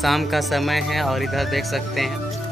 शाम का समय है और इधर देख सकते हैं।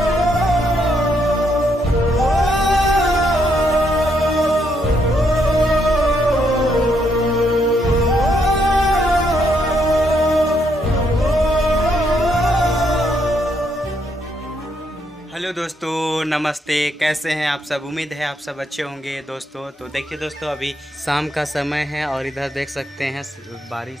हेलो दोस्तों, नमस्ते। कैसे हैं आप सब? उम्मीद है आप सब अच्छे होंगे दोस्तों। तो देखिए दोस्तों, अभी शाम का समय है और इधर देख सकते हैं, बारिश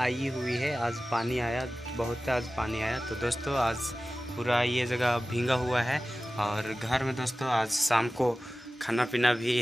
आई हुई है। आज पानी आया, बहुत आज पानी आया। तो दोस्तों, आज पूरा ये जगह भींगा हुआ है और घर में दोस्तों, आज शाम को खाना पीना भी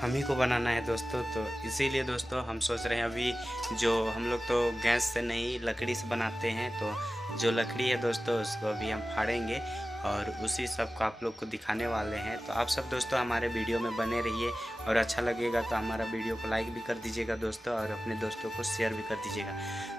हम ही को बनाना है दोस्तों। तो इसीलिए दोस्तों, हम सोच रहे हैं अभी जो हम लोग तो गैस से नहीं, लकड़ी से बनाते हैं। तो जो लकड़ी है दोस्तों, उसको अभी हम फाड़ेंगे और उसी सबको आप लोग को दिखाने वाले हैं। तो आप सब दोस्तों हमारे वीडियो में बने रहिए और अच्छा लगेगा तो हमारा वीडियो को लाइक भी कर दीजिएगा दोस्तों और अपने दोस्तों को शेयर भी कर दीजिएगा।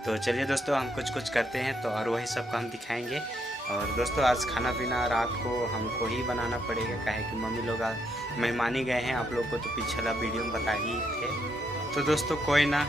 तो चलिए दोस्तों हम कुछ कुछ करते हैं तो और वही सबको हम दिखाएँगे। और दोस्तों आज खाना पीना रात को हमको ही बनाना पड़ेगा। काहे कि मम्मी लोग आज ही गए हैं, आप लोग को तो पिछला वीडियो में बता ही थे। तो दोस्तों कोई ना,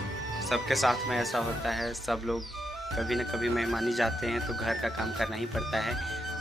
सबके साथ में ऐसा होता है, सब लोग कभी ना कभी मेहमानी जाते हैं तो घर का काम करना ही पड़ता है।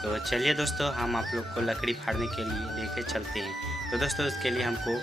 तो चलिए दोस्तों, हम आप लोग को लकड़ी फाड़ने के लिए लेके चलते हैं। तो दोस्तों, उसके लिए हमको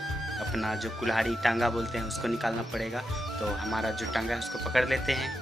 अपना जो कुल्हाड़ी टांगा बोलते हैं, उसको निकालना पड़ेगा। तो हमारा जो टांगा है, उसको पकड़ लेते हैं।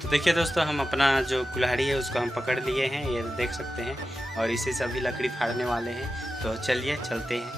तो देखिए दोस्तों, हम अपना जो कुल्हाड़ी है, उसको हम पकड़ लिए हैं, ये देख सकते हैं। और इसी से अभी लकड़ी फाड़ने वाले हैं। तो चलिए, चलते हैं।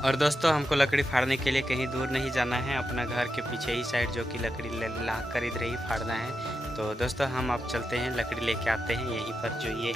और दोस्तों, हमको लकड़ी फाड़ने के लिए कहीं दूर नहीं जाना है। अपना घर के पीछे ही साइड जो कि लकड़ी ले- कर इधर ही फाड़ना है। तो दोस्तों, हम अब चलते हैं, लकड़ी लेके आते हैं। यहीं पर जो ये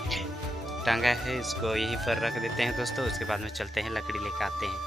टांगा है, इसको यहीं पर रख देते हैं दोस्तों, उसके बाद में चलते हैं लकड़ी लेके आते हैं।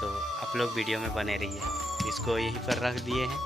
तो आप लोग वीडियो में बने रहिए। इसको यहीं पर रख दिए हैं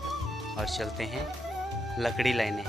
और चलते हैं लकड़ी लेने।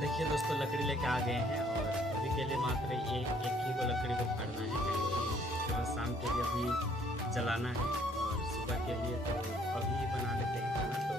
देखिए दोस्तों, लकड़ी लेके आ गए हैं और अभी के लिए मात्र ये एक ही को लकड़ी को फाड़ना है। बाद शाम के लिए अभी जलाना है और सुबह के लिए तो अभी बना लेते हैं खाना तो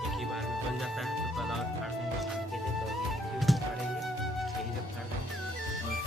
एक ही बार में बन जाता है। तो कल और फाड़ देंगे शाम के लिए।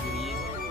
और फिर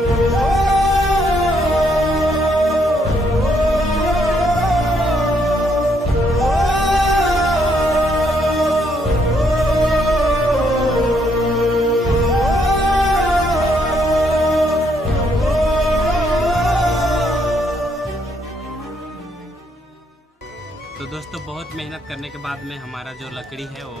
मेहनत करने के बाद में हमारा जो लकड़ी है, वो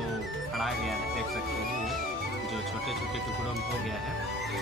फड़ा गया है, देख सकते हैं जो छोटे छोटे टुकड़ों में हो गया है।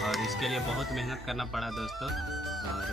और इसके लिए बहुत मेहनत करना पड़ा दोस्तों, और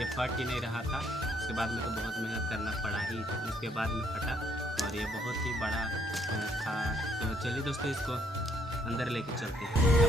ये फट ही नहीं रहा था। उसके बाद में तो बहुत मेहनत करना पड़ा ही, उसके बाद में फटा, और ये बहुत ही बड़ा था। तो चलिए दोस्तों, इसको अंदर लेके चलते हैं।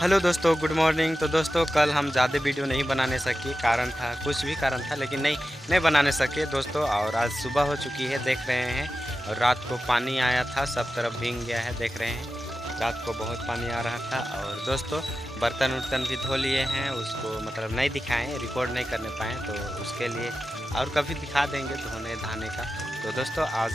हेलो दोस्तों गुड मॉर्निंग तो दोस्तों, कल हम ज़्यादा वीडियो नहीं बनाने सके। कारण था, कुछ भी कारण था, लेकिन नहीं नहीं बनाने सके। दोस्तों, और आज सुबह हो चुकी है, देख रहे हैं। और रात को पानी आया था, सब तरफ़ भींग गया है, देख रहे हैं। रात को बहुत पानी आ रहा था, और दोस्तों, बर्तन उर्तन भी धो लिए हैं, उसको मतलब नहीं दिखाएँ रिकॉर्ड नहीं करने पाए तो उसके लिए और कभी दिखा देंगे धोने, धाने का। तो दोस्तों, आज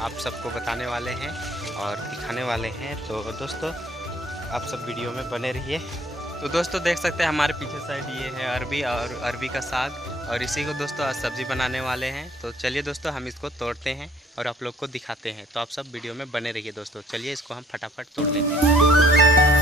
आप सबको बताने वाले हैं और दिखाने वाले हैं। तो दोस्तों आप सब वीडियो में बने रहिए। तो दोस्तों, देख सकते हैं हमारे पीछे साइड ये है अरबी और अरबी का साग, और इसी को दोस्तों आज सब्ज़ी बनाने वाले हैं। तो चलिए दोस्तों, हम इसको तोड़ते हैं और आप लोग को दिखाते हैं। तो आप सब वीडियो में बने रहिए दोस्तों। चलिए इसको हम फटाफट तोड़ लेते हैं।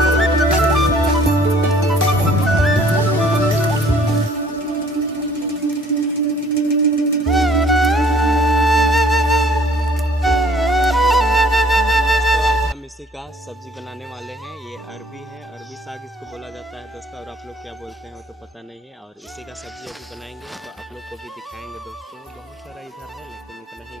इसी का सब्ज़ी बनाने वाले हैं। ये अरबी है। अरबी साग इसको बोला जाता है दोस्तों। और आप लोग क्या बोलते हैं वो तो पता नहीं है। और इसी का सब्ज़ी अभी बनाएँगे। तो आप लोग को भी दिखाएँगे दोस्तों। बहुत सारा इधर है, लेकिन इतना ही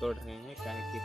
तोड़ रहे हैं। काहे कि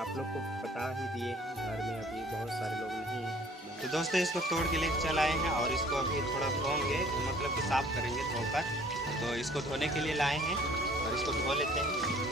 आप लोग को बता ही दिए घर में अभी बहुत सारे लोग नहीं तो दोस्तों, इसको तोड़ के लेके चल आए हैं। और इसको अभी थोड़ा धोएँगे। मतलब कि साफ़ करेंगे धोकर। तो इसको धोने के लिए लाए हैं। और इसको धो लेते हैं।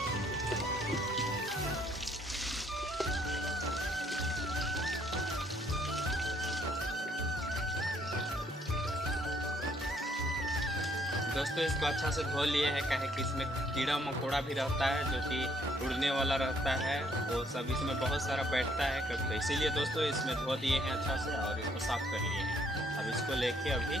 दोस्तों, इसको अच्छा से धो लिए हैं, कहे कि इसमें कीड़ा मकोड़ा भी रहता है, जो कि उड़ने वाला रहता है, वो सब इसमें बहुत सारा बैठता है, कभी तो इसीलिए दोस्तों इसमें धो दिए हैं अच्छा से और इसको साफ़ कर लिए हैं। अब इसको लेके अभी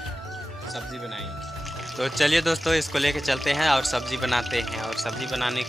सब्ज़ी बनाएँगे। तो चलिए दोस्तों, इसको लेके चलते हैं और सब्ज़ी बनाते हैं। और सब्ज़ी बनाने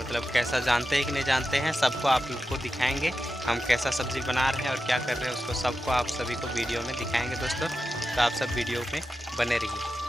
मतलब कैसा जानते हैं कि नहीं जानते हैं, सबको आप लोग को दिखाएँगे, हम कैसा सब्ज़ी बना रहे हैं और क्या कर रहे हैं, उसको सबको आप सभी को वीडियो में दिखाएँगे दोस्तों। तो आप सब वीडियो में बने रहिए।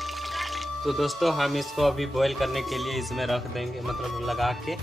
तो दोस्तों, हम इसको अभी बॉयल करने के लिए इसमें रख देंगे मतलब लगा के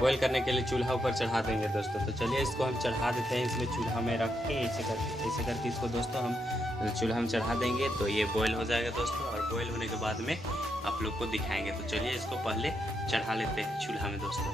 बॉयल करने के लिए चूल्हा ऊपर चढ़ा देंगे दोस्तों। तो चलिए इसको हम चढ़ा देते हैं, इसमें चूल्हा में रख के ऐसे करके ऐसे करके इसको दोस्तों हम, चूल्हा में चढ़ा देंगे तो ये बॉयल हो जाएगा दोस्तों, और बॉयल होने के बाद में आप लोग को दिखाएँगे। तो चलिए इसको पहले चढ़ा लेते हैं चूल्हा में दोस्तों।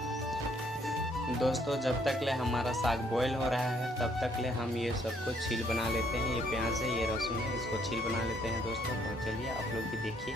दोस्तों, जब तक ले हमारा साग बॉईल हो रहा है, तब तक ले हम ये सबको छील बना लेते हैं। ये प्याज है, ये लहसुन है, इसको छील बना लेते हैं दोस्तों। और चलिए आप लोग भी देखिए,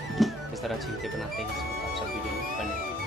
किस तरह छीलते बनाते हैं इसको। आप सब वीडियो में बने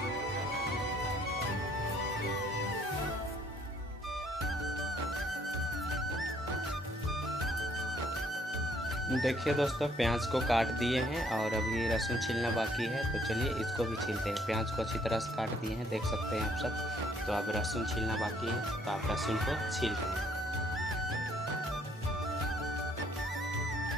देखिए दोस्तों, प्याज को काट दिए हैं और अभी लहसुन छीलना बाकी है तो चलिए इसको भी छीलते हैं। प्याज को अच्छी तरह से काट दिए हैं, देख सकते हैं आप सब। तो अब लहसुन छीलना बाकी है तो आप लहसुन को छील लें।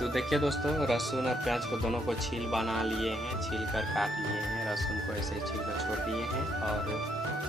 तो देखिए दोस्तों लहसुन और प्याज को दोनों को छील बना लिए हैं, छील कर काट लिए हैं। लहसुन को ऐसे ही छील कर छोड़ दिए हैं और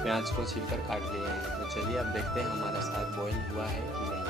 प्याज को छील कर काट लिए हैं। तो चलिए अब देखते हैं हमारा साग बॉईल हुआ है कि नहीं।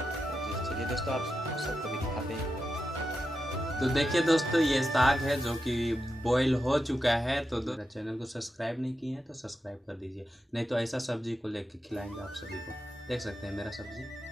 तो चलिए दोस्तों, आप सबको भी दिखाते हैं। तो देखिए दोस्तों, ये साग है जो कि बॉईल हो चुका है। तो चैनल को सब्सक्राइब नहीं किए हैं तो सब्सक्राइब कर दीजिए। नहीं तो ऐसा सब्ज़ी को लेके खिलाएँगे आप सभी को। देख सकते हैं मेरा सब्ज़ी।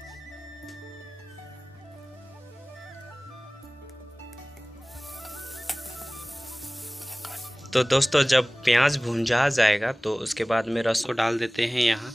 तो दोस्तों, जब प्याज भुंजा जाएगा तो उसके बाद में रस डाल देते हैं यहाँ।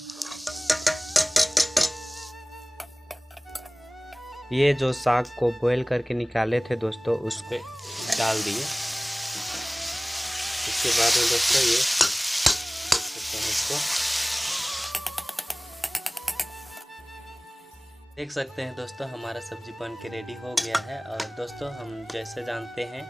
ये जो साग को बॉईल करके निकाले थे दोस्तों, उसको डाल दिए। उसके बाद में दोस्तों, ये इसको। देख सकते हैं दोस्तों, हमारा सब्ज़ी बन के रेडी हो गया है। और दोस्तों, हम जैसे जानते हैं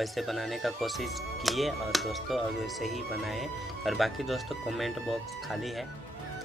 वैसे बनाने का कोशिश किए और दोस्तों अब वैसे ही बनाए। और बाकी दोस्तों कमेंट बॉक्स खाली है।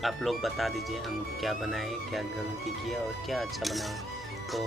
आप लोग बता दीजिए हम क्या बनाए, क्या गलती किया और क्या अच्छा बनाए तो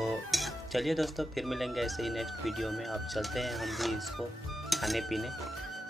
चलिए दोस्तों फिर मिलेंगे ऐसे ही नेक्स्ट वीडियो में। आप चलते हैं हम भी इसको खाने पीने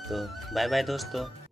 तो बाय बाय दोस्तों।